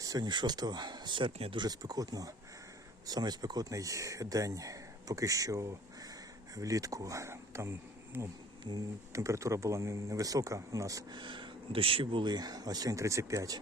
Сьогодні 6 серпня дуже спекотно. Самий спекотний день поки що влітку. Там ну, температура була невисока у нас. Дощі були, а сьогодні 35.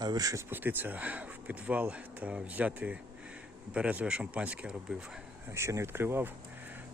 Вирішив спуститися в підвал та взяти березове шампанське робив. Ще не відкривав.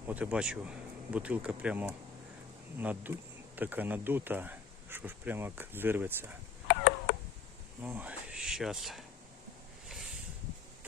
От я бачу, бутилка прямо наду... така надута, що ж прямо зирветься. Ну, сейчас.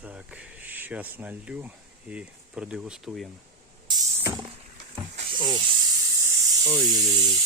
Так, сейчас налью и продегустуем. О, ой-ой-ой.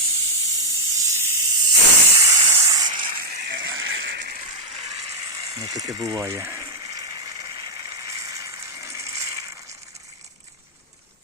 Ну таке буває.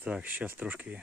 Так, зараз трошки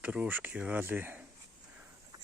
трошки гази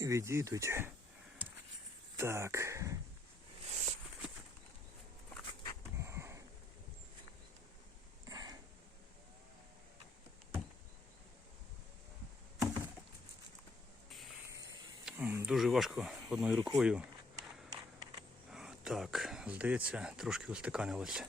відійдуть. Так. Дуже важко одною рукою. Так, здається, трошки устаканилося.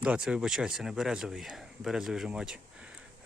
Да, це вибачається не березовий. Березовий вже мать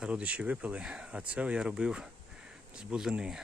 родичі випили, а це я робив з бузини.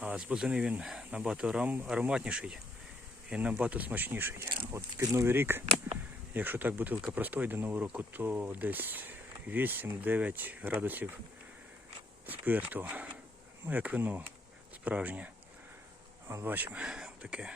А з бузини він набагато ароматніший і набагато смачніший. От під Новий рік, якщо так бутилка простоїть до Нового року, то десь 8-9 градусів спирту. Ну, як вино справжнє. От бачимо таке.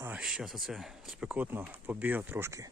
А зараз оце спекотно, побігав трошки.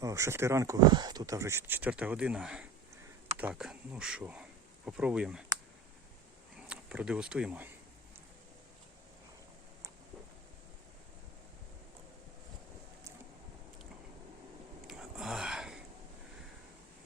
О, 6 ранку, тут вже 4 година. Так, ну що, попробуємо. Продегустуємо.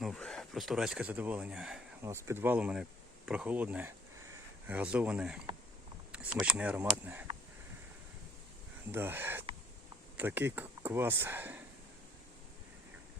Ну, просто райське задоволення. У нас підвал у мене прохолодне, газоване, смачне, ароматне. Да. Такий квас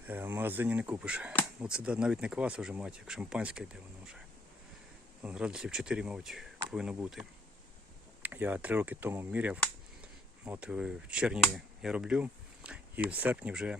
е, в магазині не купиш. Ну це навіть не квас вже мать, як шампанське йде воно вже. Ну, Градусів 4, мабуть, повинно бути. Я три роки тому міряв. От е, в червні я роблю і в серпні вже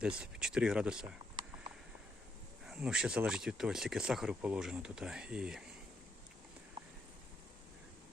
десь 4 градуса. Ну, ще залежить від того, скільки сахару положено тут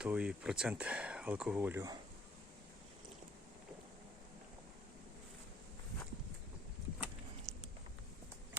а, і процент алкоголю.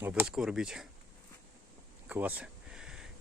Обов'язково робіть квас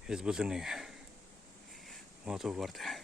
із бузини. Воно того варте.